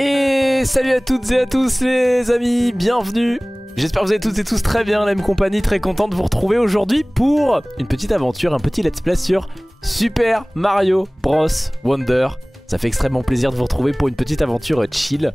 Et salut à toutes et à tous les amis, bienvenue. J'espère que vous allez toutes et tous très bien, la même compagnie, très content de vous retrouver aujourd'hui pour une petite aventure, un petit let's play sur Super Mario Bros. Wonder. Ça fait extrêmement plaisir de vous retrouver pour une petite aventure chill.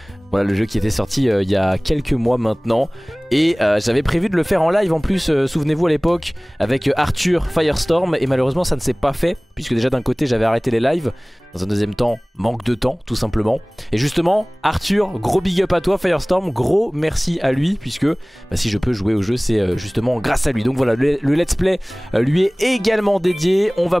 Voilà le jeu qui était sorti euh, il y a quelques mois maintenant Et euh, j'avais prévu de le faire en live en plus euh, Souvenez-vous à l'époque avec Arthur Firestorm. Et malheureusement ça ne s'est pas fait Puisque déjà d'un côté j'avais arrêté les lives. Dans un deuxième temps manque de temps tout simplement. Et justement Arthur gros big up à toi Firestorm. Gros merci à lui puisque bah, si je peux jouer au jeu c'est justement grâce à lui. Donc voilà le, le let's play lui est également dédié. On va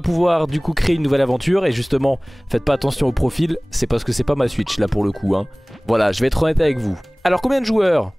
pouvoir du coup créer une nouvelle aventure. Et justement faites pas attention au profil. C'est parce que c'est pas ma Switch là pour le coup hein. Voilà, je vais être honnête avec vous. Alors, combien de joueurs?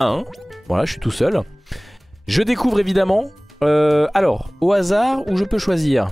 1. Voilà, je suis tout seul. Je découvre évidemment. Euh, alors, au hasard, où je peux choisir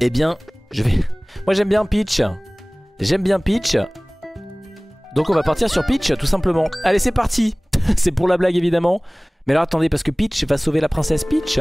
Eh bien, je vais... Moi, j'aime bien Peach. J'aime bien Peach. Donc, on va partir sur Peach, tout simplement. Allez, c'est parti C'est pour la blague, évidemment. Mais alors, attendez, parce que Peach va sauver la princesse Peach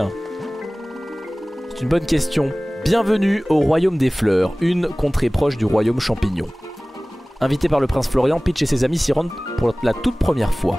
C'est une bonne question. Bienvenue au Royaume des Fleurs, une contrée proche du Royaume Champignon. Invité par le prince Florian, Peach et ses amis s'y rendent pour la toute première fois.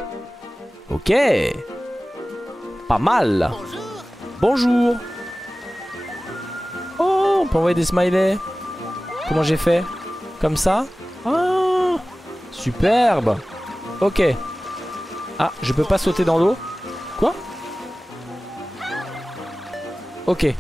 Ok Pas mal Bonjour Oh, on peut envoyer des smileys. Comment j'ai fait Comme ça Ah Superbe Ok. Ah, je peux pas sauter dans l'eau Quoi Ok.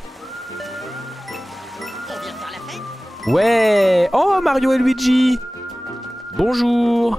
Ouais Oh, Mario et Luigi Bonjour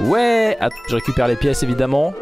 Ouais Attends, je récupère les pièces évidemment.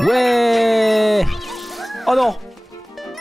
Ouais Oh non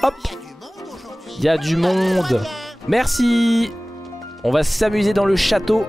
Hop Il y a du monde Merci On va s'amuser dans le château.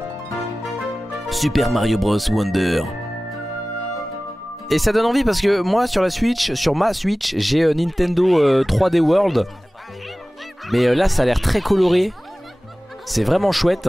Super Mario Bros Wonder. Et ça donne envie parce que moi sur la Switch, sur ma Switch, j'ai euh, Nintendo 3D euh, World. Mais euh, là ça a l'air très coloré. C'est vraiment chouette.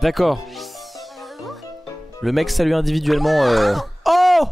D'accord. Le mec salue individuellement. Euh... Oh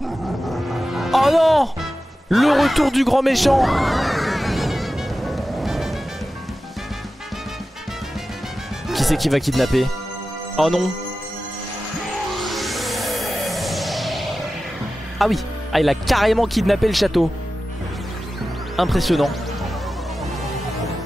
Oh non Le retour du grand méchant. Qui c'est qui va kidnapper? Oh non. Ah oui Ah il a carrément kidnappé le château. Impressionnant.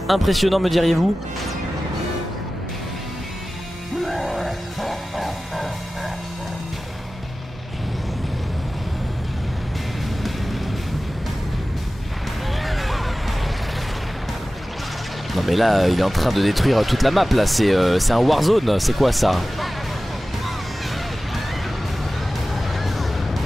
Impressionnant me diriez-vous? Mais là, il est en train de détruire toute la map là, c'est euh, un Warzone, c'est quoi ça?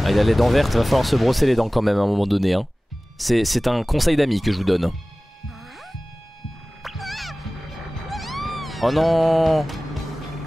Ah, Il a les dents vertes, va falloir se brosser les dents quand même à un moment donné. Hein. C'est un conseil d'amis que je vous donne. Oh non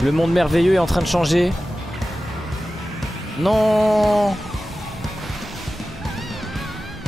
Le monde merveilleux est en train de changer. Non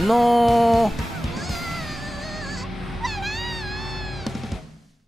Non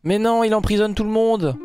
Mais non, il emprisonne tout le monde.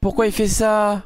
Pourquoi il fait ça?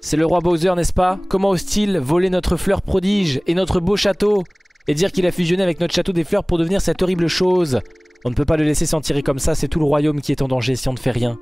C'est le roi Bowser, n'est-ce pas? Comment ose-t-il voler notre fleur prodige et notre beau château Et dire qu'il a fusionné avec notre château des fleurs pour devenir cette horrible chose? On ne peut pas le laisser s'en tirer comme ça, c'est tout le royaume qui est en danger si on ne fait rien.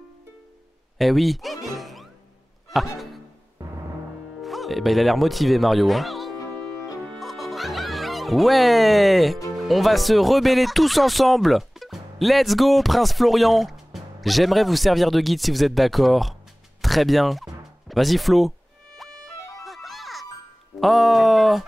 Eh oui. Ah. Eh ben il a l'air motivé Mario hein. Ouais! On va se rebeller tous ensemble Let's go, Prince Florian J'aimerais vous servir de guide si vous êtes d'accord. Très bien. Vas-y, Flo. Oh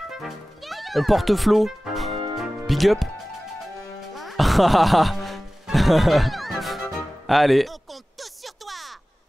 On porte Flo. Big up. Allez.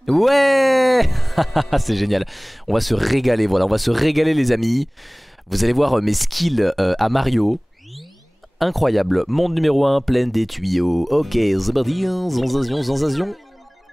Ouais C'est génial. On va se régaler, voilà. On va se régaler, les amis. Vous allez voir mes skills euh, à Mario incroyable. Monde numéro 1, pleine des tuyaux. Ok, parti, sensation, sensation.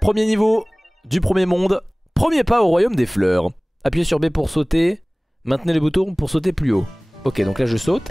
Premier niveau du premier monde. Premier pas au royaume des fleurs. Appuyez sur B pour sauter. Maintenez le bouton pour sauter plus haut. Ok, donc là je saute.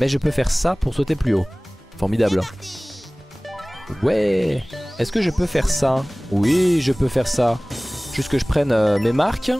Mais je peux faire ça pour sauter plus haut. Formidable. Ouais Est-ce que je peux faire ça? Oui, je peux faire ça. Juste que je prenne euh, mes marques.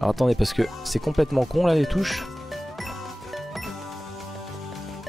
Alors attendez, parce que c'est complètement con là les touches.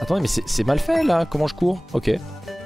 Attendez, mais c'est mal fait là, comment je cours Ok,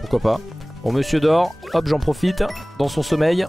pourquoi pas. Bon, monsieur dort, hop, j'en profite, dans son sommeil.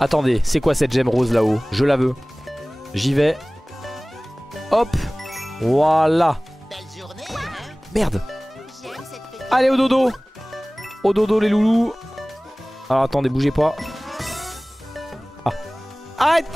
Attendez, c'est quoi cette gemme rose là-haut? Je la veux. J'y vais. Hop, voilà. Merde. Allez au dodo. Au dodo les loulous. Alors attendez, bougez pas. Ah. Arrête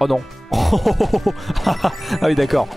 Oh non. ah oui d'accord.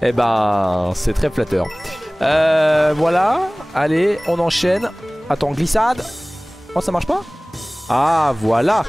Eh ben, c'est très flatteur. Euh, voilà. Allez, on enchaîne. Attends, glissade. Oh, ça marche pas? Ah, voilà.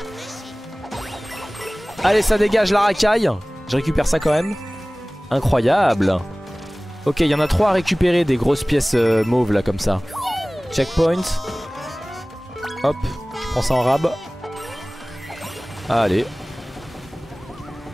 Allez, ça dégage la racaille. Je récupère ça quand même. Incroyable. Ok, il y en a trois à récupérer, des grosses pièces euh, mauves là, comme ça. Checkpoint. Hop, je prends ça en rab. Allez.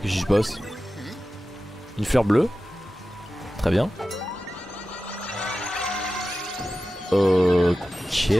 J'y bosse. Une fleur bleue. Très bien. Ok.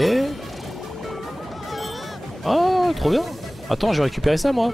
Ah, trop bien. Attends, je vais récupérer ça, moi.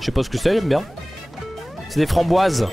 Je sais pas ce que c'est, j'aime bien. C'est des framboises.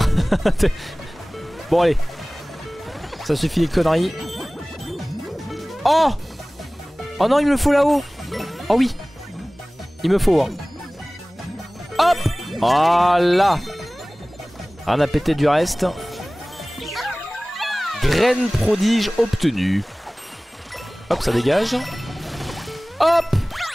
bon, allez. Ça suffit les conneries. Oh Oh non, il me le faut là-haut. Oh oui. Il me faut. Hein. Hop Voilà Rien à péter du reste. Graine prodige obtenue. Hop, ça dégage. Hop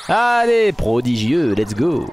Allez, prodigieux, let's go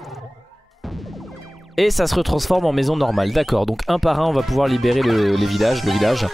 Et ça se retransforme en maison normale. D'accord, donc un par un, on va pouvoir libérer les villages, le village.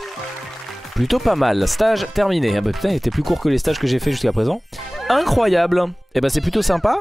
Plutôt pas mal. Stage terminé. Ah bah putain, il était plus court que les stages que j'ai fait jusqu'à présent. Incroyable Et eh bah c'est plutôt sympa.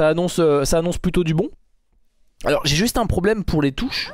Euh, ça annonce plutôt du bon. Alors j'ai juste un problème pour les touches.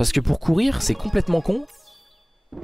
Parce que pour courir, c'est complètement con.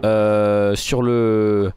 Euh, sur le...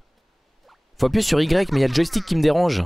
Faut appuyer sur Y, mais il y a le joystick qui me dérange.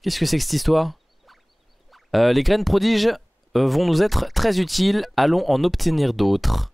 Qu'est-ce que c'est que cette histoire? Euh, Les graines prodiges euh, vont nous être très utiles. Allons en obtenir d'autres.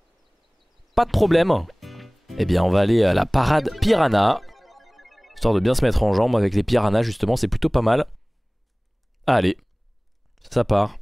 Pas de problème. Eh bien, on va aller à la parade piranha. Histoire de bien se mettre en jambe avec les piranhas, justement. C'est plutôt pas mal. Allez. Ça part.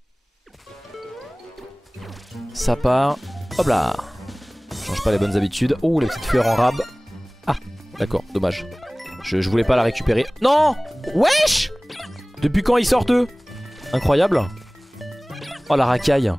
Ça part. Hop là Change pas les bonnes habitudes. Oh, les petites fleurs en rab. Ah, d'accord, dommage. Je, voulais pas la récupérer. Non Wesh Depuis quand ils sortent eux? Incroyable. Oh, la racaille.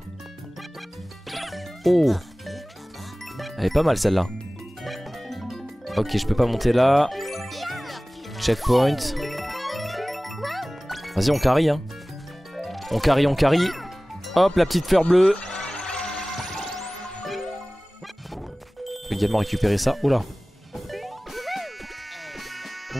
Oh Elle est pas mal celle-là. Ok, je peux pas monter là. Checkpoint. Vas-y, on carry, hein. On carry, on carry. Hop, la petite fleur bleue. Je peux également récupérer ça. Oula.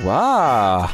Waouh.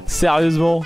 Sérieusement.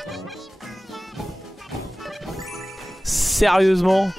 Sérieusement.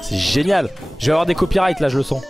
C'est génial. Je vais avoir des copyrights là je le sens.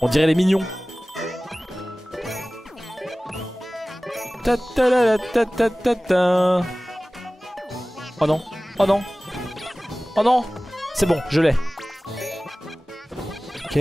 On dirait les mignons Oh non, oh non, oh non, c'est bon, je l'ai. Ok.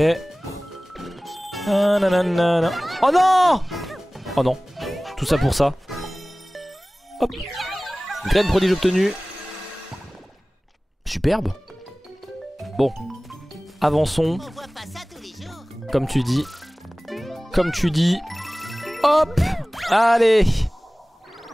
Oh non Oh non, tout ça pour ça. Hop. Graine prodige obtenue. Superbe. Bon, avançons. Comme tu dis. Comme tu dis. Hop Allez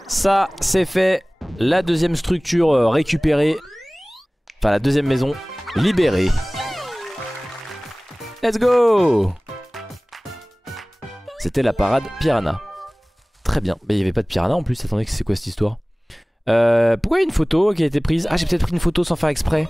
Ça, c'est fait. La deuxième structure euh, récupérée. Enfin, la deuxième maison libérée. Let's go C'était la parade piranha. Très bien. Mais il n'y avait pas de piranha en plus. Attendez, c'est quoi cette histoire? Euh, Pourquoi y a une photo qui a été prise? Ah, j'ai peut-être pris une photo sans faire exprès.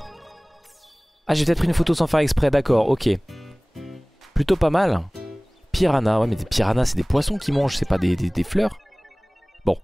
Ah, j'ai peut-être pris une photo sans faire exprès. D'accord, ok. Plutôt pas mal. Piranha, ouais mais des piranhas c'est des poissons qui mangent, c'est pas des, fleurs. Bon.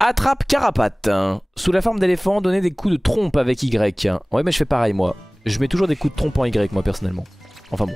Attrape carapate. Sous la forme d'éléphant, donner des coups de trompe avec Y. Ouais mais je fais pareil moi. Je mets toujours des coups de trompe en Y moi personnellement. Enfin bon.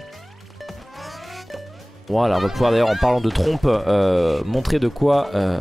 Voilà, on va pouvoir d'ailleurs en parlant de trompe euh, montrer de quoi euh,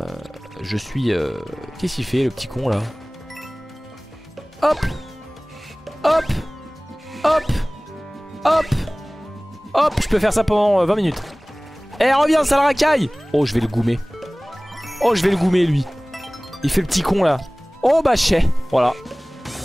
je suis... euh, Qu'est-ce qu'il fait le petit con là? Hop Hop Hop Hop Hop Je peux faire ça pendant euh, 20 minutes. Eh reviens sale racaille. Oh je vais le goumer. Oh je vais le goumer lui. Il fait le petit con là. Oh bah chais. Voilà.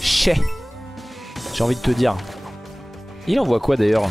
Chais. J'ai envie de te dire. Il envoie quoi d'ailleurs?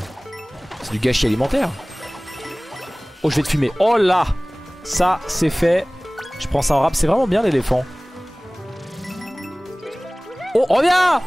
C'est du gâchis alimentaire. Oh je vais te fumer. Oh là! Ça c'est fait. Je prends ça en rap. C'est vraiment bien l'éléphant. Oh reviens!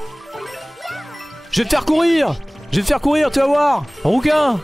Je vais te faire courir. Je vais te faire courir tu vas voir. Rouquin.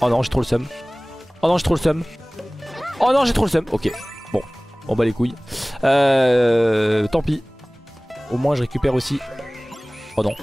Oh non j'ai trop le seum Oh non j'ai trop le seum Oh non j'ai trop le seum Ok bon On bat les couilles Euh Tant pis Au moins je récupère aussi Oh non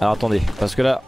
Alors attendez Parce que là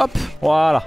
Hop, voilà.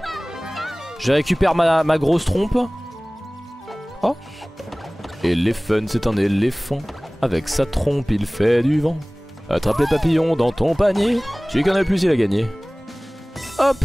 Je récupère ma, grosse trompe. Oh. Éléphant, c'est un éléphant. Avec sa trompe, il fait du vent. Attrape les papillons dans ton panier. Celui qui en a le plus, il a gagné. Hop.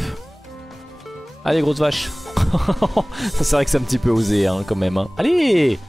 Allez, grosse vache. Ça, c'est vrai que c'est un petit peu osé, hein, quand même. hein. Allez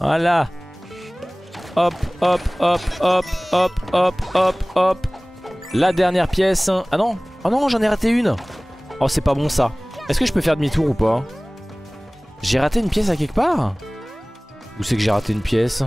Voilà. Hop, hop, hop, hop, hop, hop, hop, hop. La dernière pièce. Ah non Oh non, j'en ai raté une Oh, c'est pas bon ça. Est-ce que je peux faire demi-tour ou pas? J'ai raté une pièce à quelque part? Où c'est que j'ai raté une pièce?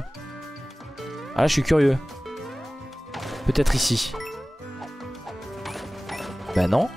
Ah là, je suis curieux. Peut-être ici. Bah non.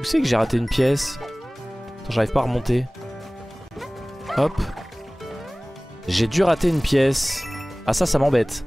Où c'est que j'ai raté une pièce Attends, j'arrive pas à remonter. Hop. J'ai dû rater une pièce. Ah ça, ça m'embête.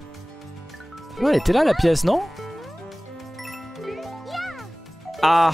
Ouais, elle était là la pièce, non Ah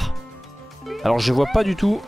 Alors je vois pas du tout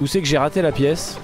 où c'est que j'ai raté la pièce.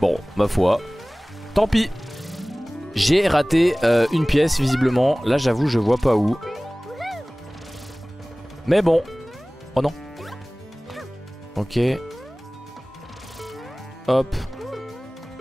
Bon, ma foi. Tant pis. J'ai raté euh, une pièce visiblement. Là j'avoue je vois pas où. Mais bon. Oh non. Ok. Hop.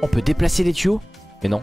On peut déplacer les tuyaux? Mais non.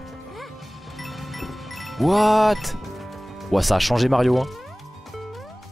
What? Ouais ça a changé Mario hein.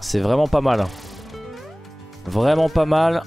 C'est vraiment pas mal. Vraiment pas mal.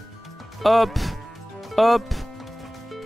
Hop. Hop.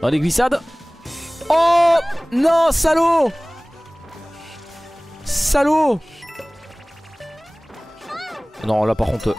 Dans les glissades. Oh Non, salaud Salaud Non, là par contre...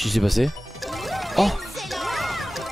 Qu'est-ce qui s'est passé Oh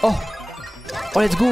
Oh Oh, let's go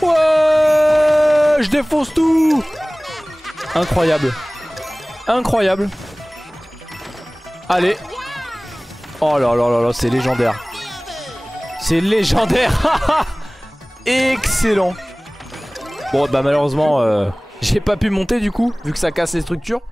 Ouais Je défonce tout Incroyable. Incroyable. Allez. Oh là là là là, c'est légendaire. C'est légendaire. Excellent. Bon, bah malheureusement, euh, j'ai pas pu monter du coup, vu que ça casse les structures.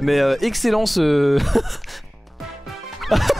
Mais euh, excellent ce...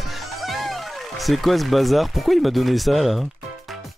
c'est quoi ce bazar? Pourquoi il m'a donné ça là?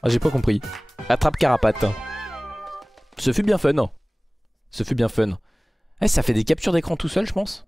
Ah, j'ai pas compris. Attrape carapate. Ce fut bien fun. Ce fut bien fun. Eh, ça fait des captures d'écran tout seul, je pense.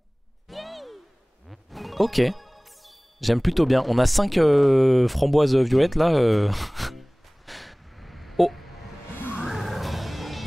Ok. J'aime plutôt bien. On a 5 framboises violettes là. euh. oh.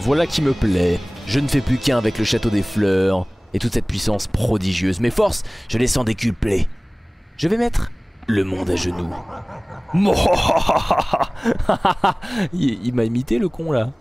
Voilà qui me plaît. Je ne fais plus qu'un avec le château des fleurs. Et toute cette puissance prodigieuse. Mes forces, je les sens décuplées. Je vais mettre le monde à genoux. il m'a imité le con là.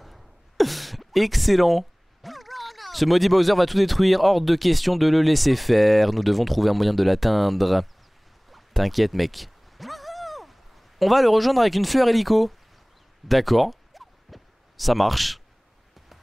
Excellent. Ce maudit Bowser va tout détruire, hors de question de le laisser faire. Nous devons trouver un moyen de l'atteindre. T'inquiète mec. On va le rejoindre avec une fleur hélico. D'accord. Ça marche.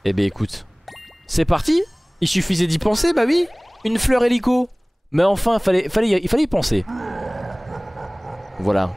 Eh ben écoute. C'est parti Il suffisait d'y penser, bah oui Une fleur hélico Mais enfin, fallait, fallait, il fallait y penser. Voilà.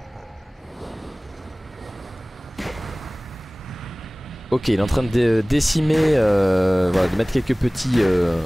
Ok, il est en train de dé- décimer, euh, voilà, de mettre quelques petits euh,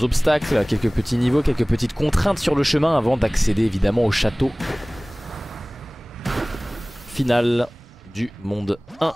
obstacles, quelques petits niveaux, quelques petites contraintes sur le chemin avant d'accéder évidemment au château final du monde 1.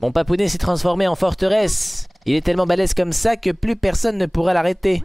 Mon papounet s'est transformé en forteresse. Il est tellement balèze comme ça que plus personne ne pourra l'arrêter.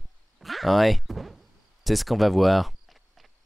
Ouais, c'est ce qu'on va voir.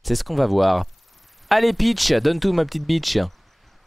C'est ce qu'on va voir. Allez Peach, donne tout ma petite bitch.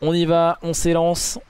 On y va, on s'élance.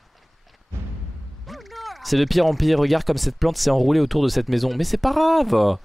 C'est de pire en pire, regarde comme cette plante s'est enroulée autour de cette maison. Mais c'est pas grave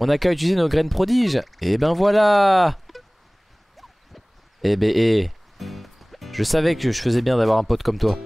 On a qu'à utiliser nos graines prodiges. Et ben voilà Eh ben eh. Je savais que je faisais bien d'avoir un pote comme toi.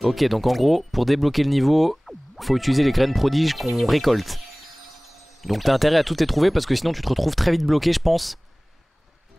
Ok, donc en gros, pour débloquer le niveau, faut utiliser les graines prodiges qu'on récolte. Donc t'as intérêt à tout les trouver parce que sinon tu te retrouves très vite bloqué, je pense.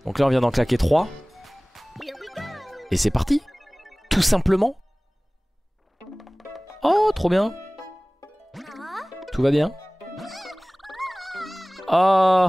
Donc là, on vient d'en claquer 3. Et c'est parti. Tout simplement. Oh, trop bien. Tout va bien. Oh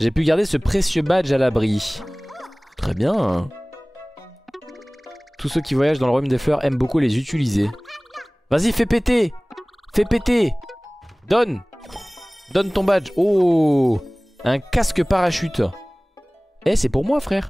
J'ai pu garder ce précieux badge à l'abri. Très bien. Tous ceux qui voyagent dans le royaume des fleurs aiment beaucoup les utiliser. Vas-y, fais péter. Fais péter. Donne. Donne ton badge. Oh. Un casque parachute Eh, c'est pour moi, frère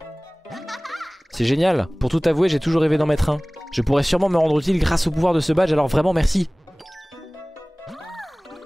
c'est génial. Pour tout avouer, j'ai toujours rêvé d'en mettre un. Je pourrais sûrement me rendre utile grâce au pouvoir de ce badge, alors vraiment merci.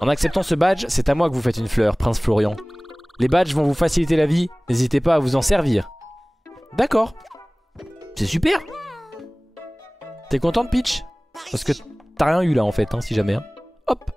En acceptant ce badge, c'est à moi que vous faites une fleur, Prince Florian. Les badges vont vous faciliter la vie, n'hésitez pas à vous en servir. D'accord. C'est super. T'es contente, Peach? Parce que t'as rien eu là en fait, hein, si jamais. Hein. Hop.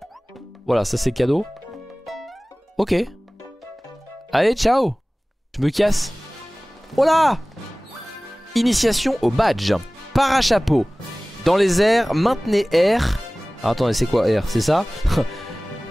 Voilà, ça c'est cadeau. Ok. Allez, ciao. Je me casse. Oh là Initiation au badge. Parachapeau. Dans les airs, maintenez R. Ah, attendez, c'est quoi R C'est ça?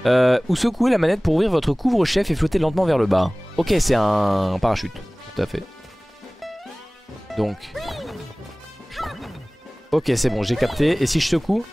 Euh, Ou secouez la manette pour ouvrir votre couvre-chef et flotter lentement vers le bas. Ok, c'est un parachute. Tout à fait. Donc. Ok, c'est bon, j'ai capté. Et si je secoue?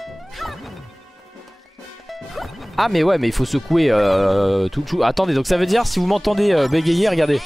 Ah, mais ouais, mais il faut secouer euh, tout, tout. Attendez, donc ça veut dire, si vous m'entendez euh, bégayer, regardez.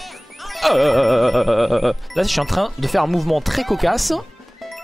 Là, je suis en train de faire un mouvement très cocasse.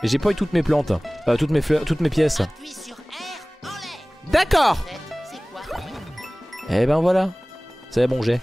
Mais j'ai pas eu toutes mes plantes. Euh, toutes mes fleurs, toutes mes pièces. D'accord Eh ben voilà. C'est bon, j'ai.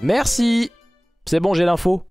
Merci C'est bon, j'ai l'info.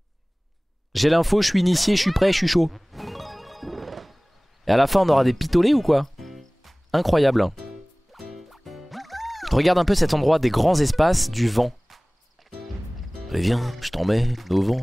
J'ai l'info, je suis initié, je suis prêt, je suis chaud. Et à la fin, on aura des pitolets ou quoi? Incroyable. Regarde un peu cet endroit des grands espaces du vent. Allez viens, je t'en mets, au vent.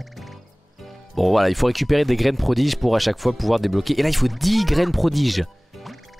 Bon voilà, il faut récupérer des graines prodiges pour à chaque fois pouvoir débloquer. Et là il faut 10 graines prodiges.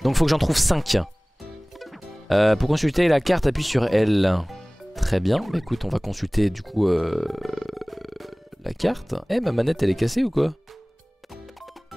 Donc il faut que j'en trouve 5. Euh, pour consulter la carte, appuie sur L. Très bien, bah, écoute, on va consulter du coup euh, la carte. Eh, ma manette elle est cassée ou quoi?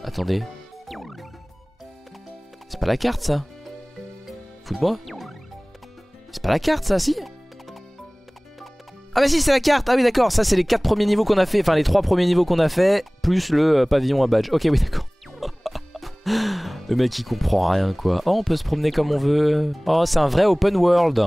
Attendez. C'est pas la carte ça? Foute-moi. C'est pas la carte ça, si? Ah bah si c'est la carte. Ah oui d'accord. Ça c'est les 4 premiers niveaux qu'on a fait. Enfin les 3 premiers niveaux qu'on a fait Plus le euh, pavillon à badge. Ok oui d'accord. Le mec il comprend rien quoi. Oh on peut se promener comme on veut. Oh c'est un vrai open world.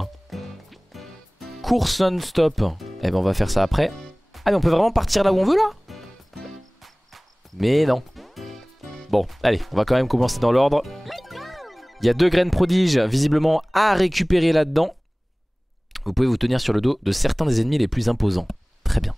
Course non-stop. Eh ben on va faire ça après. Ah mais on peut vraiment partir là où on veut là? Mais non. Bon allez on va quand même commencer dans l'ordre. Il y a deux graines prodiges visiblement à récupérer là-dedans vous pouvez vous tenir sur le dos de certains des ennemis les plus imposants. Très bien.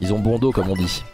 Ils ont bon dos comme on dit.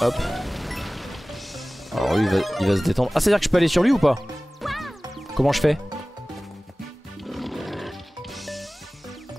Hop. Alors lui il va, se détendre. Ah c'est à dire que je peux aller sur lui ou pas? Comment je fais?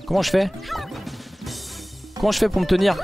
Comment je fais? Comment je fais pour me tenir?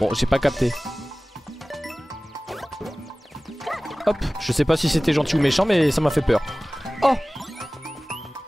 Bon j'ai pas capté Hop, je sais pas si c'était gentil ou méchant, mais ça m'a fait peur. Oh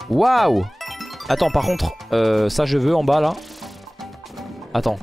Waouh Attends, par contre, euh, ça je veux en bas là. Attends.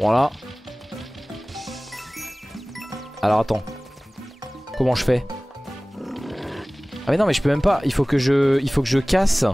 Voilà. Alors attends. Comment je fais? Ah mais non mais je peux même pas. Il faut que je, il faut que je casse.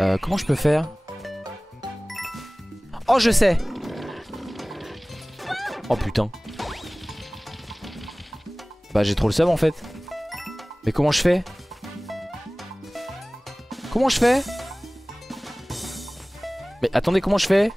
Euh, comment je peux faire? Oh je sais Oh putain bah j'ai trop le seum en fait. Mais comment je fais Comment je fais Mais attendez comment je fais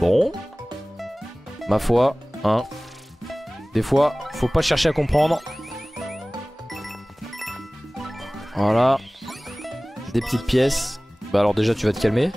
Bon. Ma foi, hein. Des fois, faut pas chercher à comprendre. Voilà. Des petites pièces. Bah alors déjà tu vas te calmer.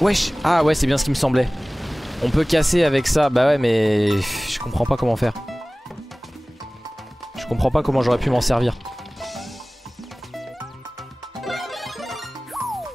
Wesh Ah ouais c'est bien ce qui me semblait. On peut casser avec ça. Bah ouais mais je comprends pas comment faire. Pas comment j'aurais pu m'en servir.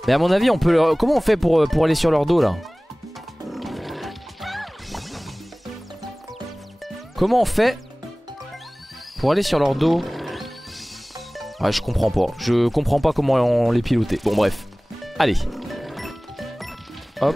Mais à mon avis, on peut leur... Comment on fait pour, euh, pour aller sur leur dos, là? Comment on fait Pour aller sur leur dos? Ouais, je comprends pas. Je comprends pas comment on les piloter. Bon, bref. Allez. Hop.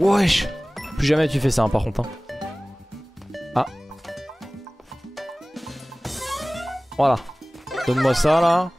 Wesh. Plus jamais tu fais ça, hein, par contre. Hein. Voilà. Donne-moi ça, là.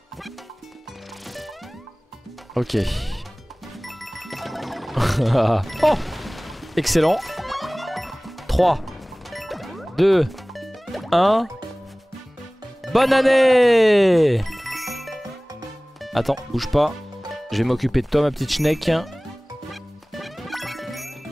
Ok. oh Excellent. 3, 2, 1. Bonne année Attends, bouge pas. Je vais m'occuper de toi, ma petite schneck.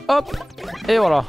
Hop Et voilà.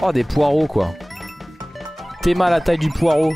Oh, des poireaux, quoi. À la taille du poireau.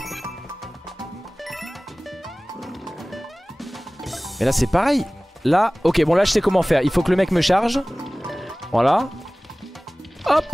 Mais là, c'est pareil. Là, ok, bon, là, je sais comment faire. Il faut que le mec me charge. Voilà. Hop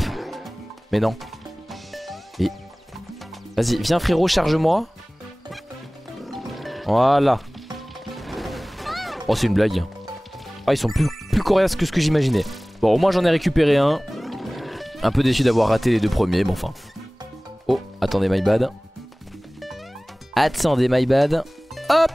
Mais non. Et... Vas-y, viens frérot, charge-moi. Voilà. Oh, c'est une blague. Ah, ils sont plus, plus coriaces que ce que j'imaginais. Bon, au moins j'en ai récupéré un. Un peu déçu d'avoir raté les deux premiers, mais enfin. Oh, attendez, my bad. Attendez, my bad. Hop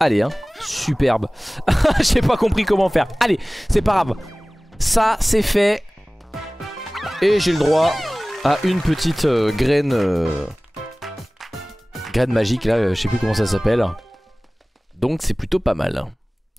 Allez, hein. Superbe. J'ai pas compris comment faire. Allez, c'est pas grave. Ça, c'est fait. Et j'ai le droit à une petite euh, graine... Euh, graine magique, là, euh, je sais plus comment ça s'appelle. Donc c'est plutôt pas mal.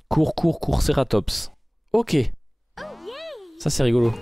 Cours, cours, cours, Ceratops. Ok. Ça, c'est rigolo.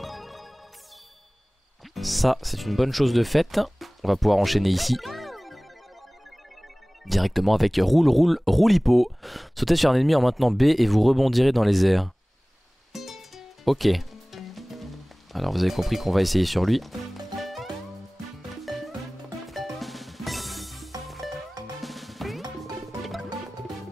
Ça, c'est une bonne chose de faite. On va pouvoir enchaîner ici. Directement avec roule, roule, roule hippo. Sautez sur un ennemi en maintenant B et vous rebondirez dans les airs. Ok. Alors vous avez compris qu'on va essayer sur lui.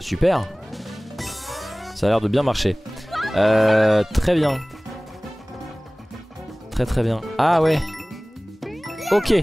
Super Ça a l'air de bien marcher. Euh, très bien. Très très bien. Ah ouais. Ok.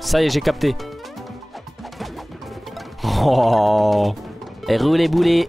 Ça y est, j'ai capté. Oh. Et roulez boulet.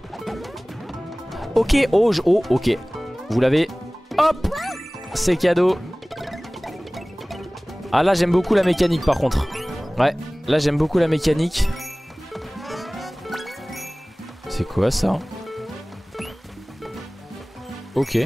Ok. Oh, oh, ok. Vous l'avez. Hop c'est cadeau. Ah là j'aime beaucoup la mécanique par contre. Ouais, là j'aime beaucoup la mécanique. C'est quoi ça? Ok,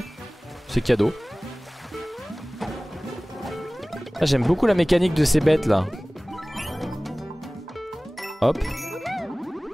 c'est cadeau. Ah, j'aime beaucoup la mécanique de ces bêtes là. Hop.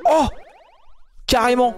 Oh Carrément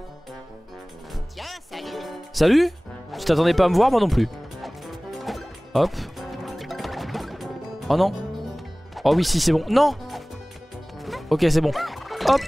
salut Tu t'attendais pas à me voir moi non plus Hop. Oh non. Oh oui, si, c'est bon. Non Ok, c'est bon. Hop.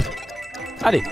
Allez.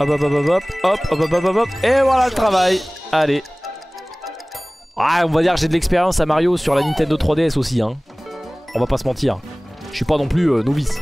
Hop, hop, hop, hop, hop, hop, hop, hop. Et voilà le travail. Allez. Ah, on va dire que j'ai de l'expérience à Mario sur la Nintendo 3DS aussi, hein. On va pas se mentir. Je suis pas non plus euh, novice.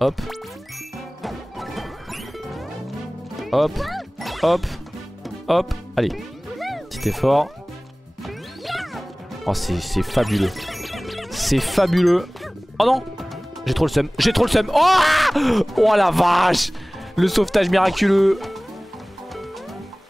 Hop. Hop. Hop. Hop. Allez. Petit effort. Oh, c'est fabuleux. C'est fabuleux. Oh non J'ai trop le seum. J'ai trop le seum. Oh Oh la vache Le sauvetage miraculeux.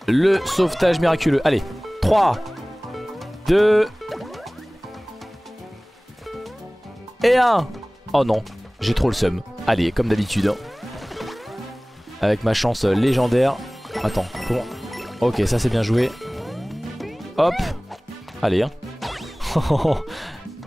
Le sauvetage miraculeux. Allez. 3, 2, et 1. Oh non. J'ai trop le seum. Allez, comme d'habitude. Avec ma chance légendaire. Attends, comment? Ok, ça c'est bien joué. Hop. Allez, hein. Encore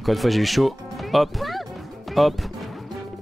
une fois, j'ai eu chaud. Hop. Hop.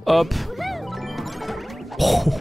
Hop.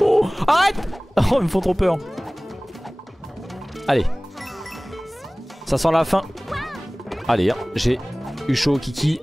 Oh. Arrête Oh, ils me font trop peur. Allez. Ça sent la fin. Allez, hein, j'ai eu chaud, Kiki.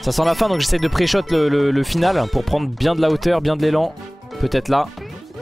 Ça sent la fin, donc j'essaie de pré-shot le, le, final pour prendre bien de la hauteur, bien de l'élan. Peut-être là.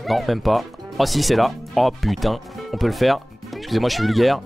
Non, même pas. Oh si, c'est là. Oh putain, on peut le faire. Excusez-moi, je suis vulgaire.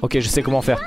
Ok, je sais comment faire.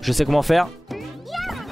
Je sais comment faire.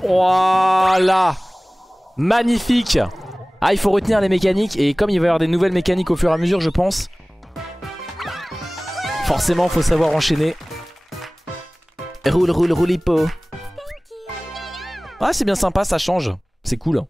Voilà Magnifique Ah, il faut retenir les mécaniques. Et comme il va y avoir des nouvelles mécaniques au fur et à mesure, je pense. Forcément, faut savoir enchaîner. Roule, roule, roule, hippo. Ah, c'est bien sympa, ça change. C'est cool.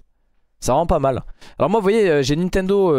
Ça rend pas mal. Alors moi, vous voyez, euh, j'ai Nintendo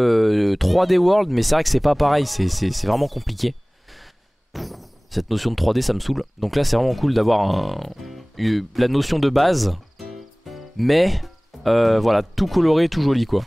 3D euh, World, mais c'est vrai que c'est pas pareil. C'est vraiment compliqué. Cette notion de 3D, ça me saoule. Donc là, c'est vraiment cool d'avoir la notion de base. Mais, euh, voilà, tout coloré, tout joli, quoi.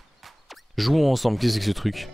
Jouons ensemble, qu'est-ce que c'est que ce truc?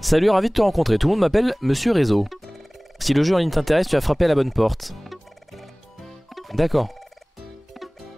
Salut, ravi de te rencontrer. Tout le monde m'appelle Monsieur Réseau. Si le jeu en ligne t'intéresse, tu as frappé à la bonne porte. D'accord.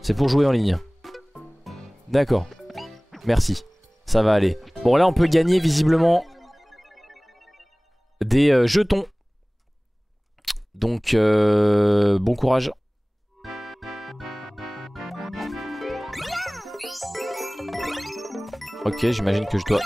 C'est pour jouer en ligne. D'accord. Merci. Ça va aller. Bon, là, on peut gagner visiblement des euh, jetons. Donc, euh, bon courage. Ok, j'imagine que je dois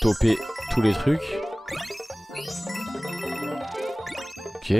toper tous les trucs. Ok.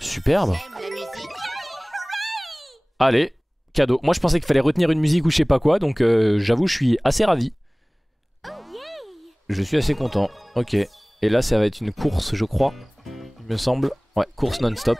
Superbe. Allez, cadeau. Moi je pensais qu'il fallait retenir une musique ou je sais pas quoi, donc euh, j'avoue je suis assez ravi. Je suis assez content. Ok. Et là ça va être une course je crois. Il me semble. Ouais, course non-stop.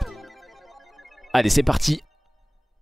Allez c'est parti.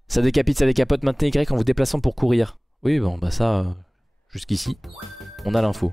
Ça décapite, ça décapote, maintenez Y en vous déplaçant pour courir. Oui bon bah ça, euh, jusqu'ici, on a l'info.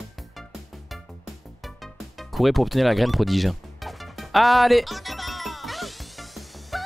Courez pour obtenir la graine prodige. Allez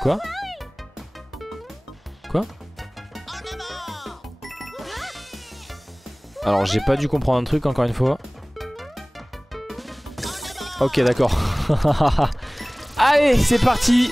Quoi Quoi Alors j'ai pas dû comprendre un truc encore une fois. Ok d'accord. Allez c'est parti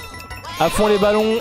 À fond les ballons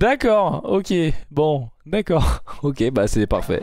D'accord, ok, bon, d'accord, ok, bah c'est parfait.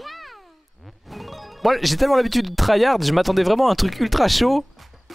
Moi j'ai tellement l'habitude de tryhard, je m'attendais vraiment à un truc ultra chaud.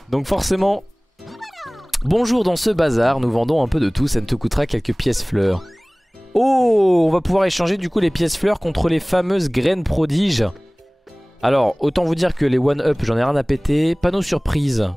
Donc forcément... Bonjour, dans ce bazar, nous vendons un peu de tout, ça ne te coûtera quelques pièces fleurs. Oh, on va pouvoir échanger du coup les pièces fleurs contre les fameuses graines prodiges. Alors, autant vous dire que les one-up, j'en ai rien à péter. Panneau surprise.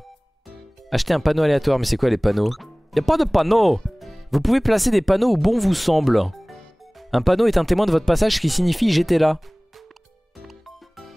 Acheter un panneau aléatoire, mais c'est quoi les panneaux? Y'a pas de panneau Vous pouvez placer des panneaux où bon vous semble. Un panneau est un témoin de votre passage qui signifie j'étais là.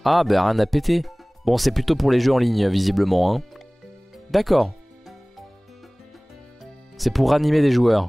Ah bah rien à péter. Bon c'est plutôt pour les jeux en ligne visiblement hein. D'accord. C'est pour ranimer des joueurs.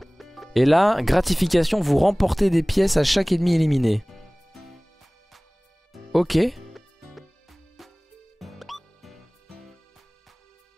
Et là, gratification, vous remportez des pièces à chaque ennemi éliminé. Ok.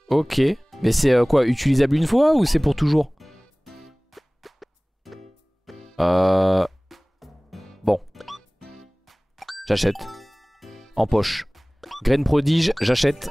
Ok. Mais c'est euh, quoi Utilisable une fois ou c'est pour toujours? Euh... Bon. J'achète. En poche. Graine prodige, j'achète.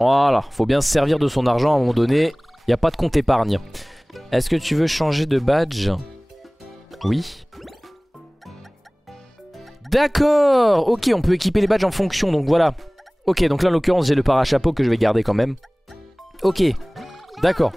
Voilà, faut bien se servir de son argent à un moment donné. Il a pas de compte épargne. Est-ce que tu veux changer de badge? Oui. D'accord Ok, on peut équiper les badges en fonction, donc voilà. Ok, donc là en l'occurrence j'ai le parachapeau que je vais garder quand même. Ok, d'accord.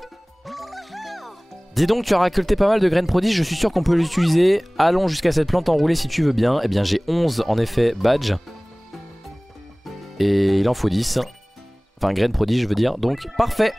Dis donc, tu as récolté pas mal de graines prodiges, je suis sûr qu'on peut l'utiliser. Allons jusqu'à cette plante enroulée si tu veux bien. Eh bien, j'ai 11 en effet badge. Et il en faut 10. Enfin, graines prodiges, je veux dire. Donc, parfait.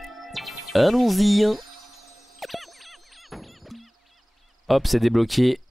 Allons-y. Hop, c'est débloqué.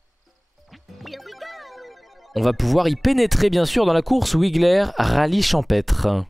On va pouvoir y pénétrer, bien sûr, dans la course Wiggler Rallye Champêtre.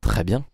Très bien.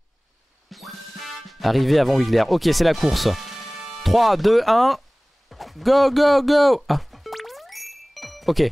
Arrivé avant Wiggler. Ok, c'est la course. 3, 2, 1. Go, go, go Ah. Ok.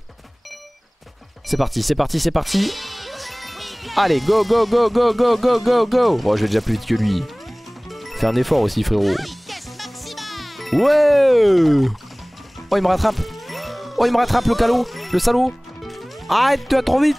C'est parti, c'est parti, c'est parti. Allez, go, go, go, go, go, go, go, go Bon, je vais déjà plus vite que lui. Fais un effort aussi, frérot. Ouais Oh, il me rattrape. Oh, il me rattrape, le calot. Le salaud. Arrête, tu vas trop vite.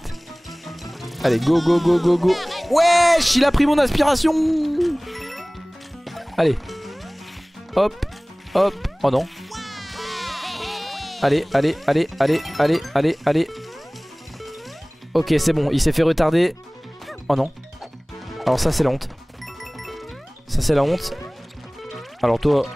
Allez, go, go, go, go, go. Wesh, il a pris mon aspiration. Allez. Hop, hop. Oh non. Allez, allez, allez, allez, allez, allez, allez. Ok, c'est bon, il s'est fait retarder. Oh non. Alors ça, c'est la honte. Ça, c'est la honte. Alors toi,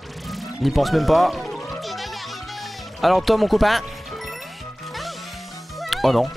n'y pense même pas. Alors toi, mon copain. Oh non.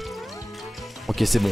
Ok, c'est bon.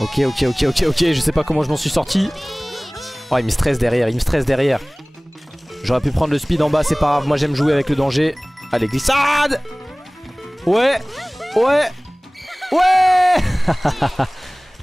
Ok, ok, ok, ok, ok. Je sais pas comment je m'en suis sorti. Oh, il me stresse derrière, il me stresse derrière. J'aurais pu prendre le speed en bas, c'est pas grave. Moi, j'aime jouer avec le danger. Allez, glissade Ouais Ouais Ouais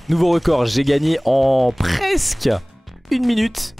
Nouveau record, j'ai gagné en presque une minute.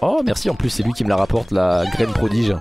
Oh, merci, en plus, c'est lui qui me la rapporte, la graine prodige.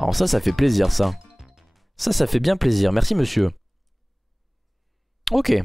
Alors ça, ça fait plaisir, ça. Ça, ça fait bien plaisir. Merci, monsieur. Ok.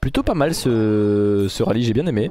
Plutôt pas mal ce, ce rallye, j'ai bien aimé.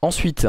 Ensuite.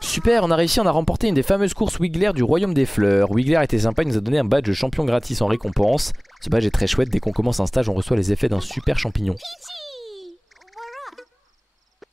Super, on a réussi, on a remporté une des fameuses courses Wiggler du Royaume des Fleurs. Wiggler était sympa, il nous a donné un badge champion gratis en récompense. Ce badge est très chouette, dès qu'on commence un stage, on reçoit les effets d'un super champignon.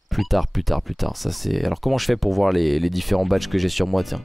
Plus tard, plus tard, plus tard. Ça c'est. Alors comment je fais pour voir les, différents badges que j'ai sur moi Tiens.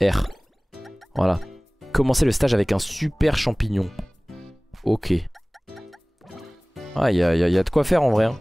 R. Voilà. Commencer le stage avec un super champignon. Ok. Ah, il y a, de quoi faire en vrai. Hein.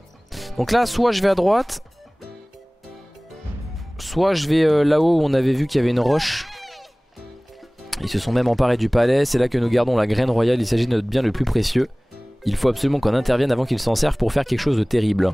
Donc là, soit je vais à droite. Soit je vais euh, là-haut où on avait vu qu'il y avait une roche. Ils se sont même emparés du palais. C'est là que nous gardons la graine royale. Il s'agit de notre bien le plus précieux. Il faut absolument qu'on intervienne avant qu'ils s'en servent pour faire quelque chose de terrible.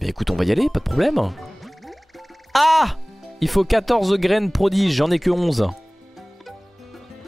Mais écoute, on va y aller, pas de problème. Ah Il faut 14 graines prodiges, j'en ai que 11.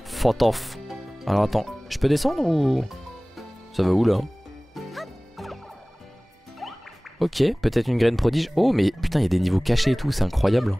Fot off. Alors attends, je peux descendre ou... Ça va où là? Ok, peut-être une graine prodige. Oh, mais putain, il y a des niveaux cachés et tout, c'est incroyable.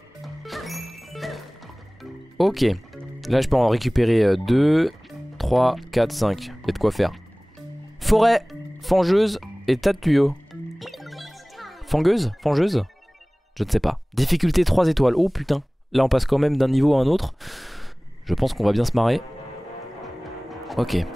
Ok. Là, je peux en récupérer 2, 3, 4, 5. Il y a de quoi faire. Forêt, fangeuse et tas de tuyaux. Fangeuse Fangeuse? Je ne sais pas. Difficulté 3 étoiles. Oh putain. Là, on passe quand même d'un niveau à un autre. Je pense qu'on va bien se marrer. Ok.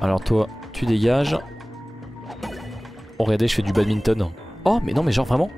Alors toi, tu. Oh regardez, je fais du badminton. Oh mais non mais genre vraiment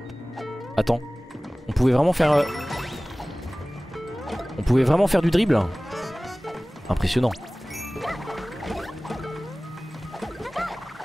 Attends. On pouvait vraiment faire... Euh, on pouvait vraiment faire du dribble Impressionnant.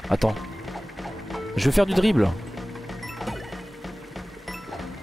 Attends. Je veux faire du dribble.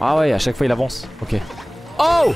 Ah ouais, à chaque fois il avance. Ok. Oh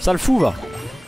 Ça le fout va.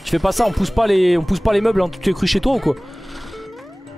Tu fais pas ça, on pousse pas les, on pousse pas les meubles. Hein. Tu es cru chez toi ou quoi?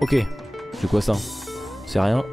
Ok. C'est quoi ça C'est rien.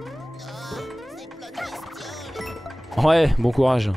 Ouais, bon courage.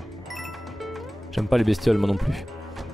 J'aime pas les bestioles moi non plus.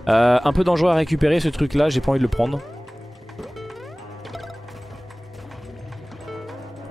Euh, un peu dangereux à récupérer ce truc là, j'ai pas envie de le prendre.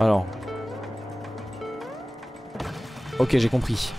Alors. Ok, j'ai compris.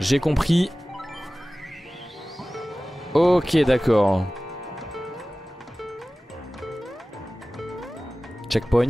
J'ai compris. Ok, d'accord. Checkpoint.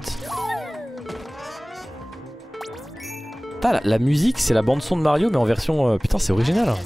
Putain, la, musique, c'est la bande son de Mario, mais en version... Euh, putain, c'est original. Hein.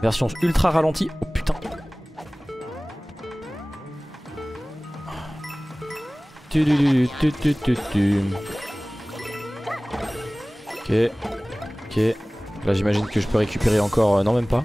Version ultra ralentie. Oh putain. Ok. Ok. Là j'imagine que je peux récupérer encore... Euh, non même pas.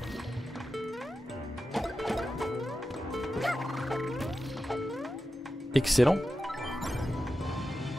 Excellent.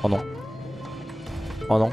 Oh non. Oh non.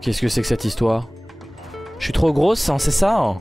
Qu'est-ce que c'est que cette histoire? Je suis trop grosse, hein, c'est ça hein?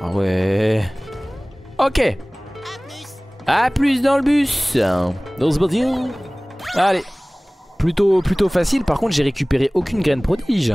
Ah ouais. Ok. A plus dans le bus. Dans. Allez. Plutôt, plutôt facile. Par contre, j'ai récupéré aucune graine prodige.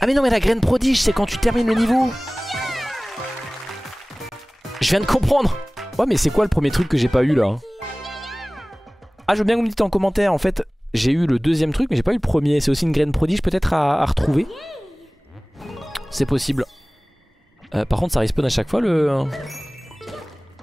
Ah mais non, mais la graine prodige, c'est quand tu termines le niveau. Je viens de comprendre. Ouais, mais c'est quoi le premier truc que j'ai pas eu là hein? Ah, je veux bien que vous me dites en commentaire. En fait, j'ai eu le deuxième truc, mais j'ai pas eu le premier. C'est aussi une graine prodige peut-être à, retrouver. C'est possible. Euh, par contre, ça respawn à chaque fois le...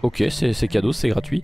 Ok, c'est cadeau, c'est gratuit.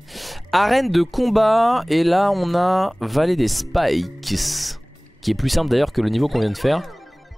Arène de combat. Et là, on a Vallée des Spikes. Qui est plus simple d'ailleurs que le niveau qu'on vient de faire.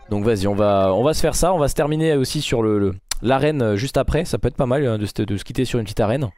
Donc vas-y, on va, on va se faire ça. On va se terminer aussi sur le l'arène juste après. Ça peut être pas mal hein, de, se quitter sur une petite arène.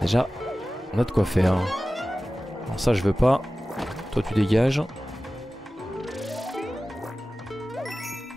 Déjà, on a de quoi faire. Alors ça, je veux pas. Toi, tu dégages.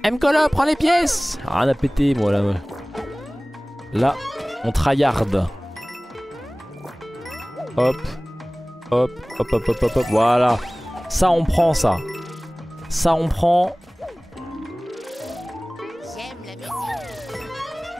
Mcolo, prends les pièces Rien à péter, moi, là. Là, on tryhard. Hop. Hop, hop, hop, hop, hop, hop. Voilà. Ça, on prend, ça. Ça, on prend.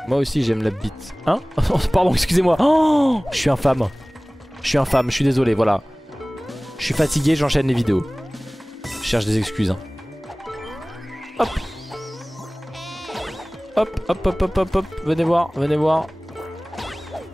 Moi aussi, j'aime la bite. Hein? Pardon, excusez-moi. Oh je suis infâme. Je suis infâme, je suis désolé, voilà. Je suis fatigué, j'enchaîne les vidéos. Je cherche des excuses. Hein. Hop. Hop, hop, hop, hop, hop, hop. Venez voir, venez voir.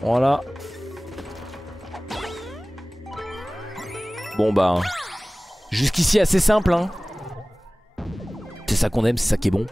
Voilà. Bon bah. Jusqu'ici assez simple hein. C'est ça qu'on aime, c'est ça qui est bon.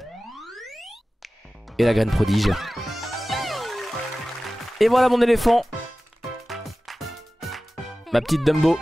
Et la graine prodige. Et voilà mon éléphant. Ma petite Dumbo.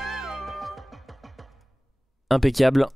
Impeccable.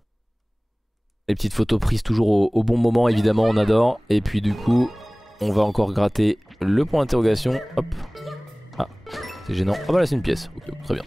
Les petites photos prises toujours au, bon moment, évidemment, on adore. Et puis du coup, on va encore gratter le point d'interrogation. Hop. Ah, c'est gênant. Ah bah là c'est une pièce. Très bien.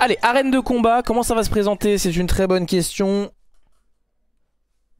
Allez, arène de combat. Comment ça va se présenter? C'est une très bonne question.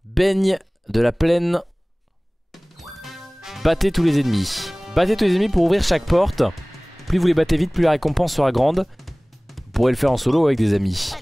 Baigne de la plaine. Battez tous les ennemis. Battez tous les ennemis pour ouvrir chaque porte. Plus vous les battez vite, plus la récompense sera grande. Vous pourrez le faire en solo avec des amis.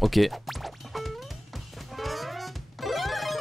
Ok.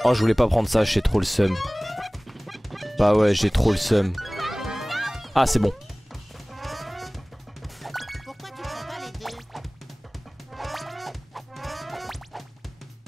Oh, je voulais pas prendre ça, j'ai trop le seum. Bah ouais, j'ai trop le seum. Ah, c'est bon.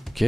Ok.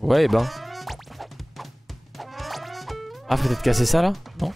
Ouais, ben. Ah, faut peut-être casser ça là? Non?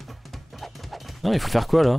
Non, il faut faire quoi là?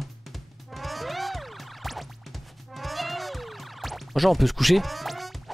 Genre, on peut se coucher.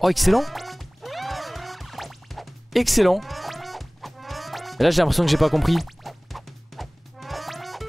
Oh, excellent Excellent Et là, j'ai l'impression que j'ai pas compris.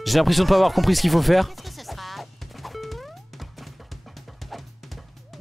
J'ai l'impression de pas avoir compris ce qu'il faut faire.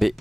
Mais...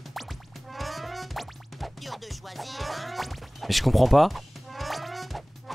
Mais je comprends pas.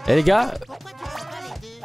Eh les gars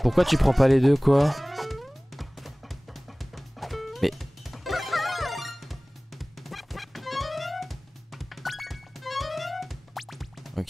Pourquoi tu prends pas les deux quoi?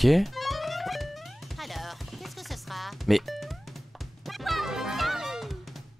Ok. Mais...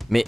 Mais...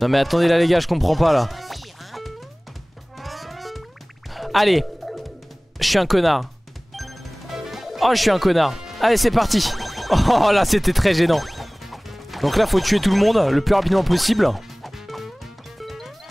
Non mais attendez là les gars, je comprends pas là. Allez Je suis un connard. Oh, je suis un connard. Allez, c'est parti. Oh là, c'était très gênant. Donc là, faut tuer tout le monde le plus rapidement possible.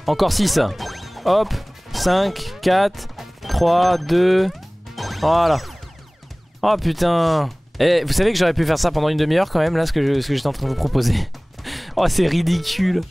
Encore 6. Hop. 5, 4, 3, 2. Voilà. Oh putain. Eh, vous savez que j'aurais pu faire ça pendant une demi-heure quand même, là, ce que j'étais en train de vous proposer. Oh, c'est ridicule.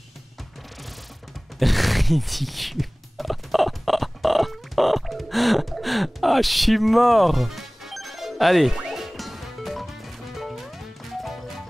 ridicule. ah, je suis mort. Allez.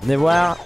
Venez voir.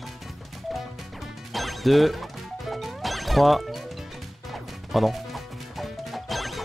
2. 3. Oh non.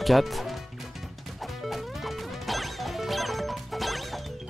4.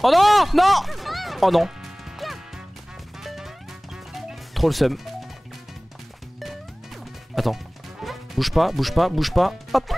Oh non Non Oh non Trop le seum. Attends. Bouge pas, bouge pas, bouge pas. Hop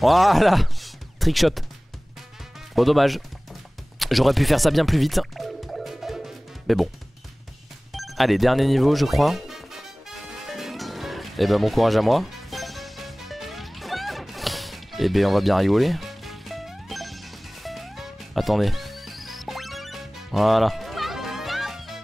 Voilà Trickshot. Bon, dommage. J'aurais pu faire ça bien plus vite. Mais bon. Allez, dernier niveau, je crois. Et eh ben, bon courage à moi. Et eh ben, on va bien rigoler. Attendez. Voilà.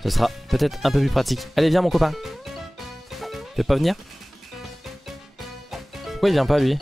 Ce sera peut-être un peu plus pratique. Allez, viens mon copain. Tu veux pas venir? Pourquoi il vient pas lui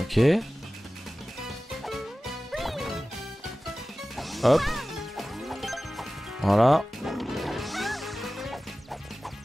Ok. Hop. Voilà.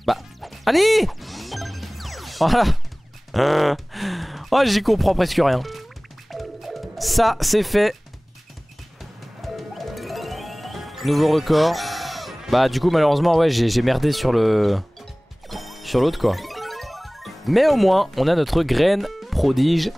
Bah. Allez Voilà. Oh, j'y comprends presque rien. Ça, c'est fait. Nouveau record. Bah du coup malheureusement ouais j'ai merdé sur le... Sur l'autre quoi. Mais au moins on a notre graine prodige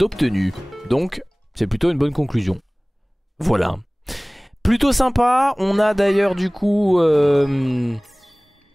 d'obtenu. Donc c'est plutôt une bonne conclusion. Voilà. Plutôt sympa. On a d'ailleurs du coup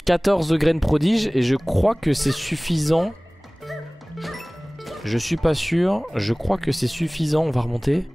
14 euh, graines prodiges et je crois que c'est suffisant. Je suis pas sûr. Je crois que c'est suffisant. On va remonter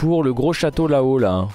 pour le gros château là-haut là.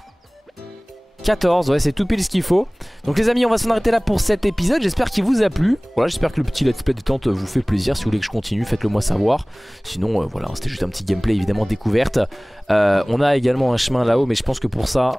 14, ouais c'est tout pile ce qu'il faut. Donc les amis on va s'en arrêter là pour cet épisode. J'espère qu'il vous a plu. Voilà j'espère que le petit let's play détente vous fait plaisir. Si vous voulez que je continue faites-le moi savoir. Sinon euh, voilà c'était juste un petit gameplay évidemment découverte. Euh, On a également un chemin là-haut Mais je pense que pour ça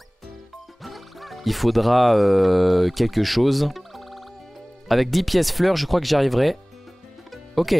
Il faudra euh, quelque chose. Avec 10 pièces fleurs je crois que j'y arriverai. Ok.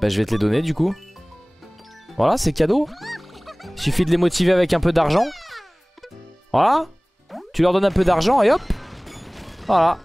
Bah je vais te les donner du coup. Voilà c'est cadeau Suffit de les motiver avec un peu d'argent. Voilà. Tu leur donnes un peu d'argent et hop. Voilà.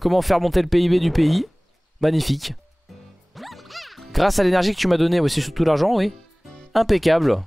Comment faire monter le PIB du pays. Magnifique. Grâce à l'énergie que tu m'as donnée, aussi surtout l'argent, oui. Impeccable.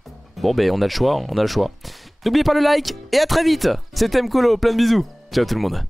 Bon, ben on a le choix, on a le choix. N'oubliez pas le like et à très vite C'était Mkolo, plein de bisous. Ciao tout le monde.